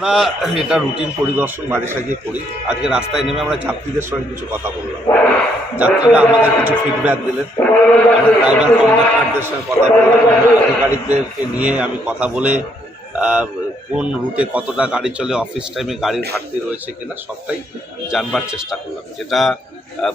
আমরা এটা রুটিন পরিদর্শন মাঝে সাঝে করি। আজকে রাস্তায় নেমে আমরা যাত্রীদের সঙ্গে কিছু কথা বললাম। যাত্রীরা আমাদের কিছু ফিডব্যাক দিলেন। আমরা ড্রাইভার কন্ডাক্টরদের সঙ্গে কথা বললাম। আধিকারিকদেরকে নিয়ে আমি কথা বলে কোন রুটে কতটা গাড়ি চলে অফিস টাইমে গাড়ির ঘাটতি রয়েছে কিনা সবটাই জানবার চেষ্টা করলাম। যেটা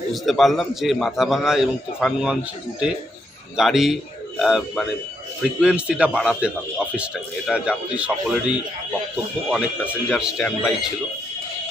বুঝতে পারলাম যে মাথাভাঙা এবং তুফানগঞ্জ রুটে গাড়ি মানে ফ্রিকোয়েন্সিটা বাড়াতে হবে অফিস টাইমে এটা যাত্রী সকলেরই বক্তব্য, অনেক প্যাসেঞ্জার স্ট্যান্ড বাই ছিল।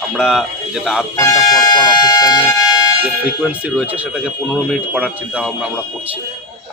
আমরা যেটা আধ ঘণ্টা পর পর অফিস টাইমে যে ফ্রিকোয়েন্সি রয়েছে, সেটাকে পনেরো মিনিট করার চিন্তা ভাবনা আমরা করছি।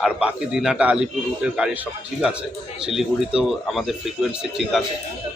আর বাকি দিনাটা আলিপুর রুটের গাড়ি সব ঠিক আছে, শিলিগুড়িতেও আমাদের ফ্রিকোয়েন্সি ঠিক আছে।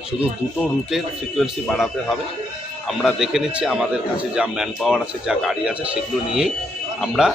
শুধু দুটো রুটের ফ্রিকোয়েন্সি বাড়াতে হবে। আমরা দেখে নিচ্ছি আমাদের কাছে যা ম্যান পাওয়ার আছে, যা গাড়ি আছে, সেগুলো নিয়েই আমরা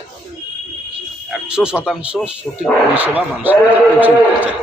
একশো শতাংশ সঠিক পরিষেবা মানুষের কাছে পৌঁছে দিতে চাই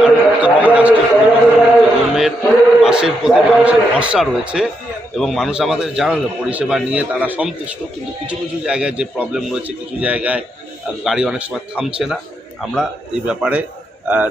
কারণ উত্তরবঙ্গ রাষ্ট্রীয় পরিবহনের বাসের প্রতি মানুষের ভরসা রয়েছে এবং মানুষ আমাদের জানালো পরিষেবা নিয়ে তারা সন্তুষ্ট, কিন্তু কিছু কিছু জায়গায় যে প্রবলেম রয়েছে, কিছু জায়গায় গাড়ি অনেক সময় থামছে না। আমরা এই ব্যাপারে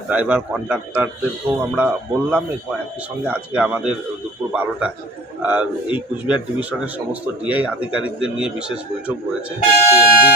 ড্রাইভার কন্ট্রাক্টরদেরকেও আমরা বললাম এবং একই সঙ্গে আজকে আমাদের দুপুর বারোটায় আহ, এই কুচবিহার ডিভিশনের সমস্ত ডিআই আধিকারিকদের নিয়ে বিশেষ বৈঠক করেছে এমডি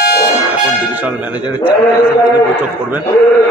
এখন ডিভিশনাল ম্যানেজারের তিনি বৈঠক করবেন।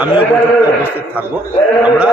আমিও বৈঠকে উপস্থিত থাকব। আমরা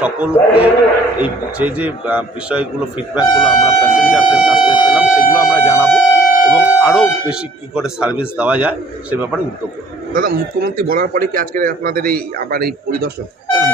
সকলকে এই যে যে বিষয়গুলো ফিডব্যাকগুলো আমরা প্যাসেঞ্জারদের কাছ থেকে পেলাম সেগুলো আমরা জানাব এবং আরও বেশি কী করে সার্ভিস দেওয়া যায় সে ব্যাপারে উদ্যোগ করব দাদা, মুখ্যমন্ত্রী বলার পরে কি আজকে আপনাদের এই আবার এই পরিদর্শন?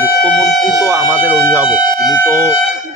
মুখ্যমন্ত্রী তো আমাদের অভিভাবক। তিনি তো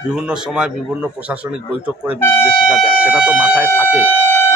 বিভিন্ন সময় বিভিন্ন প্রশাসনিক বৈঠক করে নির্দেশিকা দেন। সেটা তো মাথায় থাকে।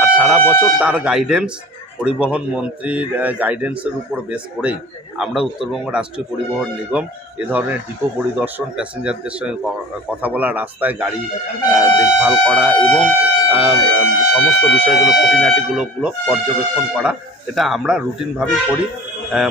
আর সারা বছর তার গাইডেন্স পরিবহন মন্ত্রীর গাইডেন্সের উপর বেস করেই আমরা উত্তরবঙ্গ রাষ্ট্রীয় পরিবহন নিগম এ ধরনের ডিপো পরিদর্শন প্যাসেঞ্জারদের সঙ্গে কথা বলা, রাস্তায় গাড়ি দেখভাল করা এবং সমস্ত বিষয়গুলো, খুঁটিনাটিগুলো, গুলো পর্যবেক্ষণ করা। এটা আমরা রুটিনভাবেই করি।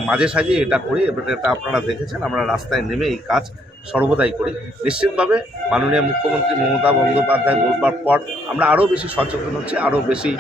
মাঝে সাঝে এটা করি, এবার এটা আপনারা দেখেছেন, আমরা রাস্তায় নেমে এই কাজ সর্বদাই করি। নিশ্চিতভাবে মাননীয় মুখ্যমন্ত্রী মমতা বন্দ্যোপাধ্যায় বলবার পর আমরা আরও বেশি সচেতন হচ্ছি, আরও বেশি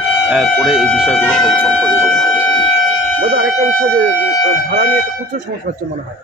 করে এই বিষয়গুলো খোঁজ আরেকটা বিষয় যে, ভাড়া নিয়ে একটা প্রচুর সমস্যা হচ্ছে মনে হয়।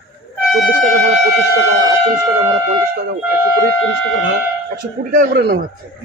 চব্বিশ টাকা ভাড়া, পঁচিশ টাকা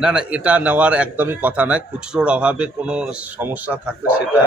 না না, এটা নেওয়ার একদমই কথা নয়। খুচরোর অভাবে কোনো সমস্যা থাকলে সেটা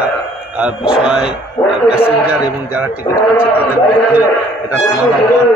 বিষয় প্যাসেঞ্জার এবং যারা টিকিট কাটছে তাদের মধ্যে এটা সমাধান হওয়ার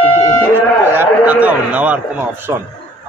কিন্তু অতিরিক্ত নেওয়ার কোনো অপশন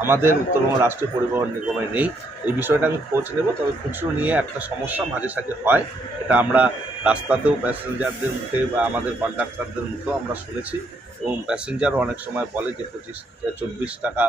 আমাদের উত্তরবঙ্গ রাষ্ট্রীয় পরিবহন নিগমে নেই। এই বিষয়টা আমি খোঁজ নেব, তবে খুচরো নিয়ে একটা সমস্যা মাঝে সাঝে হয়। এটা আমরা রাস্তাতেও প্যাসেঞ্জারদের মুখে বা আমাদের কন্ডাক্টরদের মুখেও আমরা শুনেছি। এবং প্যাসেঞ্জারও অনেক সময় বলে যে পঁচিশ চব্বিশ টাকা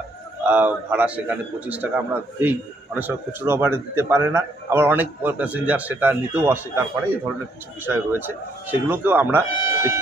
ভাড়া সেখানে পঁচিশ টাকা আমরা দিই। অনেক সময় খুচরো অভারে দিতে পারে না। আবার অনেক প্যাসেঞ্জার সেটা নিতেও অস্বীকার করে। এই ধরনের কিছু বিষয় রয়েছে। সেগুলোকেও আমরা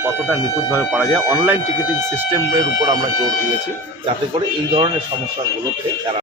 কতটা নিখুঁতভাবে করা যায়। অনলাইন টিকিটিং সিস্টেমের উপর আমরা জোর দিয়েছি। যাতে করে এই ধরনের সমস্যাগুলোকে এড়ানো